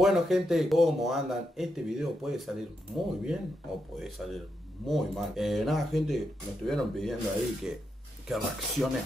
Bueno gente, ¿cómo andan? Este video puede salir muy bien o puede salir muy mal. Eh, nada gente, me estuvieron pidiendo ahí que, que reaccione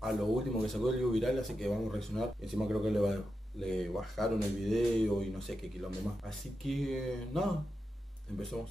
a, lo último que sacó el video viral, así que vamos a reaccionar. Encima creo que le, le bajaron el video y no sé qué quilombo más. Así que nada, empezamos.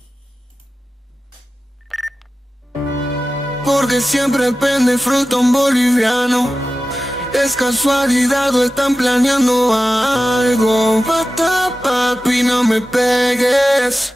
Porque siempre pende fruto un boliviano es casualidad o están planeando algo. Bata papi no me pegues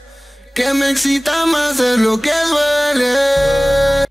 Que me excita más de lo que duele.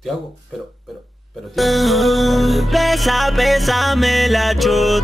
Tiago, pero, pero, pero Tiago Pesa, pésame la chut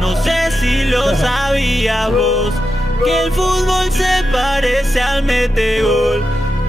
No sé si lo sabías vos Que el fútbol se parece al metegol.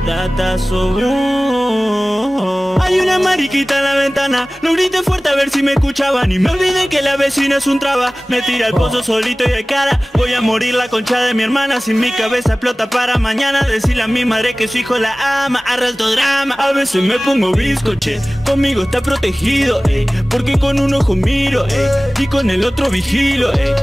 Data sobró Hay una mariquita en la ventana. Lo grité fuerte a ver si me escuchaban. Y me olvidé que la vecina es un traba. Me tira al pozo solito y de cara. Voy a morir la concha de mi hermana. Si mi cabeza explota para mañana Decirle a mi madre que su hijo la ama. Arralto drama. A veces me pongo bizcoche Conmigo está protegido, ey, Porque con un ojo miro, ey, Y con el otro vigilo, ey.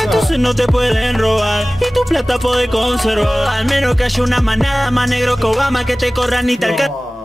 Entonces no te pueden robar. Y tu plata puede conservar. Al menos que haya una manada más negro que Obama Que te corran y te no,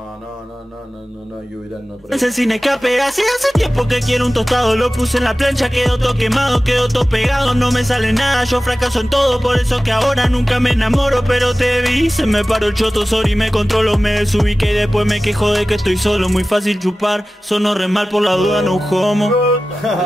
no Ese cine escape, así hace tiempo que quiero un tostado. Lo puse en la plancha, quedó todo quemado, quedó todo pegado. No me sale nada, yo fracaso en todo. Por eso que ahora nunca me enamoro. Pero te vi, se me paró el choto, sorry, me controlo. Me desubiqué y después me quejo de que estoy solo. Muy fácil chupar, sono re mal por la duda, no como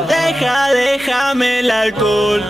Deja, déjame el alcohol.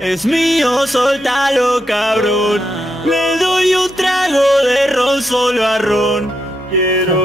Es mío, soltalo cabrón. Le doy un trago de ron solo a ron. Quiero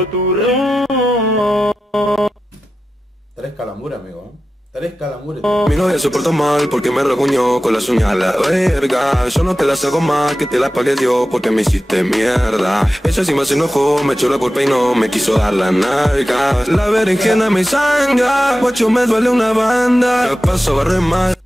Tres calambures, amigo, ¿eh? Tres calambures. Mi novia se portó mal porque me reguñó con las uñas a la verga. Yo no te las hago más que te las pagué Dios porque me hiciste mierda. Ella sí se enojó, me echó la culpa y no me quiso dar la nalga. La berenjena me sangra, guacho me duele una banda. Paso a mal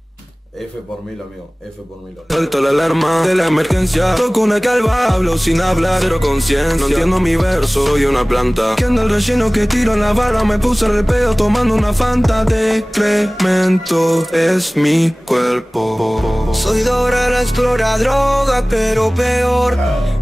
F por mil, amigo, F por mil. Salto la alarma de la emergencia. Toco una calva, hablo sin hablar, cero conciencia. No entiendo mi verso, soy una planta. Que anda el relleno que tiro en la barra. Me puse el pedo tomando una fanta de cremento Es mi cuerpo. Soy Dora la explora droga, pero peor.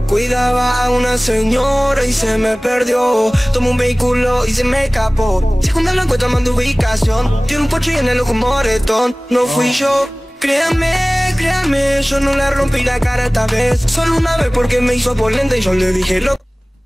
Cuidaba a una señora y se me perdió. Tomó un vehículo y se me escapó. Segunda lo encuentro mando ubicación. Tiene un poche y en el ojo moretón. No fui yo Créame, créame, yo no le rompí la cara esta vez Solo una vez porque me hizo polenta y yo le dije lo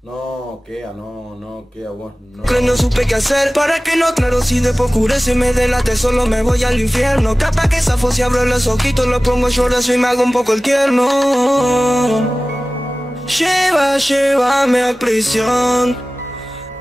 no, queda, no, no, queda vos, no. Que no supe qué hacer, para que no, claro, si después se me delate, solo me voy al infierno. Capaz que esa si abro los ojitos, lo pongo lloroso y me hago un poco el tierno. Lleva, llévame a prisión.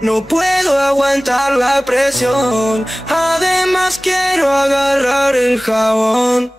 No puedo aguantar la presión. Además quiero agarrar el jabón.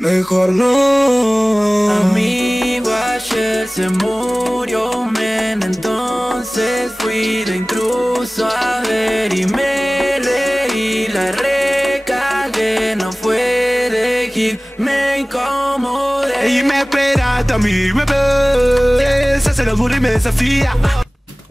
Mejor no. Amigo, ayer se murió men, entonces fui de intruso a ver y me reí. La recagué, no fue de hit, me incomodé. Y me esperaste a mí, ves, se lo y me desafía.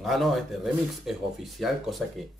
Ah, no, este remix es oficial, cosa que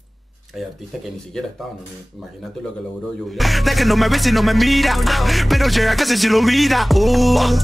hay artistas que ni siquiera estaban, imagínate lo que logró Julián. De que no me ves y no me mira, pero llega casi se lo olvida. Uh,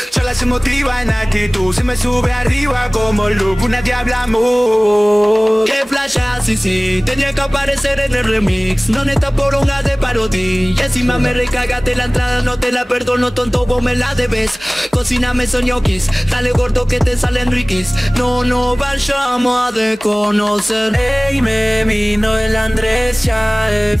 sola se motiva en actitud, se me sube arriba como loop, una diabla amor. Que flash sí, sí, tenía que aparecer en el remix, no neta por una de parodia. Y encima me recagaste la entrada, no te la perdono, tonto, vos me la debes. Cocíname soñoquis, dale gordo que te salen riquis. No, no vayamos a desconocer. Ey, me vino el Andrés ya es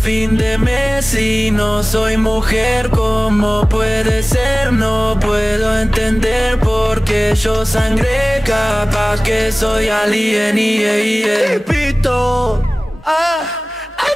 fin de mes y no soy mujer como puede ser no puedo entender por qué yo sangre capaz que soy alien y, y, repito. Ah,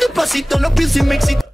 despacito no pienso y me excito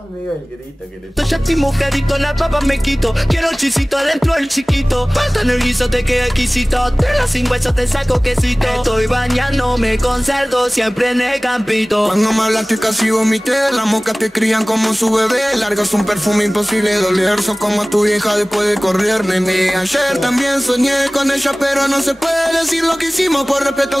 amigo, el grito que le Estoy ti mujerito, la papa me quito. Quiero chisito adentro el chiquito. Falta en el guiso, te queda exquisito. De las sin huesos te saco quesito. Estoy bañándome con cerdo Siempre en el campito. Cuando me hablaste casi vomité. Las moscas te crían como su bebé. Largas un perfume imposible de oler. Son como tu vieja después de correr, nene. Ayer también soñé con ella Pero no se puede decir lo que hicimos. Por respeto a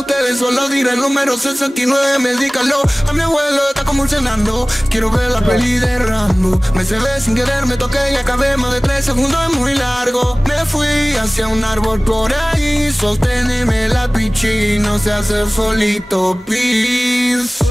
ustedes Solo diré el número 69 Medícalo A mi abuelo está convulsionando. Quiero ver la peli de cerrando Me cerré sin querer, me toqué y acabé más de tres segundos es muy largo. Me fui hacia un árbol por ahí Sosténeme la pichi, no se hace solito, please.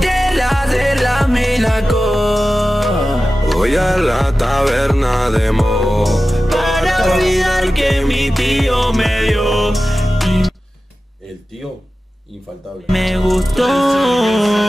De la de la Minaco. Voy a la taberna de Mo. Para olvidar que mi tío me dio. El tío, infaltable. Me gustó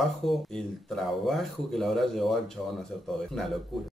Trabajo, el trabajo que le habrá llevado al chabón a hacer todo. Es una locura.